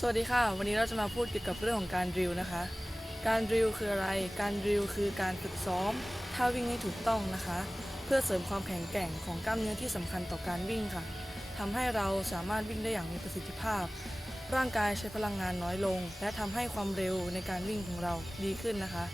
สวัสดีค่ะ วันนี้เราจะมาพูดเกี่ยวกับเรื่องของการดริลนะคะ การดริลคืออะไร การดริลคือการฝึกซ้อมท่าวิ่งให้ถูกต้องนะคะ เพื่อเสริมความแข็งแกร่งของกล้ามเนื้อที่สำคัญต่อการวิ่งค่ะทำให้เราสามารถวิ่งได้อย่างมีประสิทธิภาพ ร่างกายใช้พลังงานน้อยลง และทำให้ความเร็วในการวิ่งของเราดีขึ้นนะคะ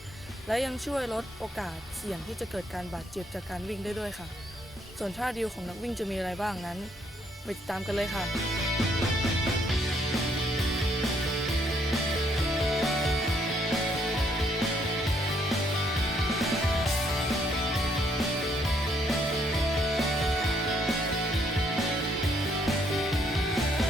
และยังช่วยลดโอกาสเสี่ยงที่จะเกิดการบาดเจ็บจากการวิ่งได้ด้วยค่ะ ส่วนท่าดริลของนักวิ่งจะมีอะไรบ้างนั้น ไปติดตามกันเลยค่ะ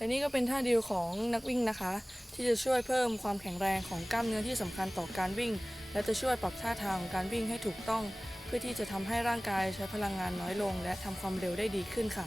และนี่ก็เป็นท่าดิวของนักวิ่งนะคะ ที่จะช่วยเพิ่มความแข็งแรงของกล้ามเนื้อที่สำคัญต่อการวิ่ง และจะช่วยปรับท่าทางของการวิ่งให้ถูกต้อง เพื่อที่จะทำให้ร่างกายใช้พลังงานน้อยลง และทำความเร็วได้ดีขึ้นค่ะ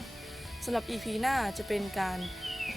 สำหรับ EP หน้าจะเป็นการ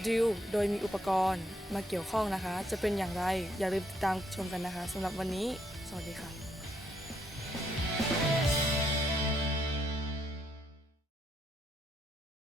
ดิวโดยมีอุปกรณ์มาเกี่ยวข้องนะคะ จะเป็นอย่างไรอย่าลืมติดตามชมกันนะคะสำหรับวันนี้ สวัสดีค่ะ